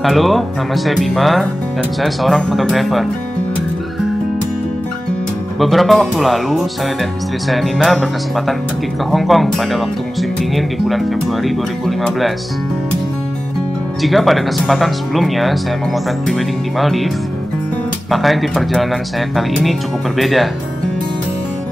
Halo, nama saya Bima dan saya seorang fotografer. Beberapa waktu lalu, saya dan istri saya Nina berkesempatan pergi ke Hong Kong pada waktu musim dingin di bulan Februari 2015. Jika pada kesempatan sebelumnya saya memotret prewedding di Maldives, maka inti perjalanan saya kali ini cukup berbeda.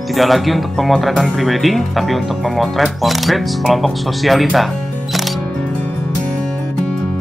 Tidak lagi untuk pemotretan prewedding, tapi untuk memotret portrait sekelompok sosialita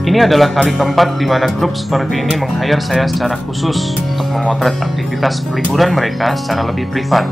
ini adalah kali keempat di mana grup seperti ini meng-hire saya secara khusus untuk memotret aktivitas liburan mereka secara lebih privat.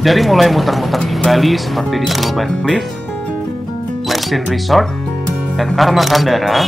Dari mulai muter-muter di Bali seperti di Suluban Cliff, Westin Resort, dan Karma Kandara,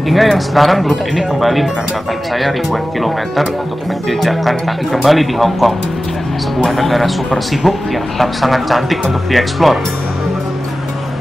hingga yang sekarang grup ini kembali menerbangkan saya ribuan kilometer untuk menjejakkan kaki kembali di Hong Kong, sebuah negara super sibuk yang tetap sangat cantik untuk dieksplor.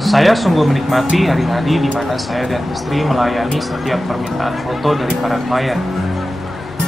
Saya sungguh menikmati hari-hari di mana saya dan istri melayani setiap permintaan foto dari para klien.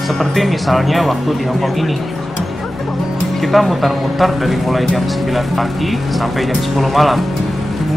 Seperti misalnya waktu di Hongkong ini. Kita muter-muter dari mulai jam 9 pagi sampai jam 10 malam.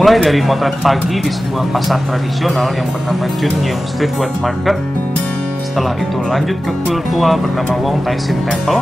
Mulai dari motret pagi di sebuah pasar tradisional yang bernama Jun Yeong Street Wet Market, setelah itu lanjut ke kuil tua bernama Wong Tai Sin Temple,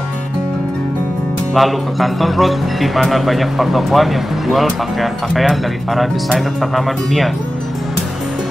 lalu ke Canton Road di mana banyak pertokoan yang menjual pakaian-pakaian dari para desainer ternama dunia,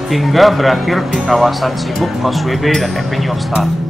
hingga berakhir di kawasan sibuk Causeway Bay dan Avenue of Star.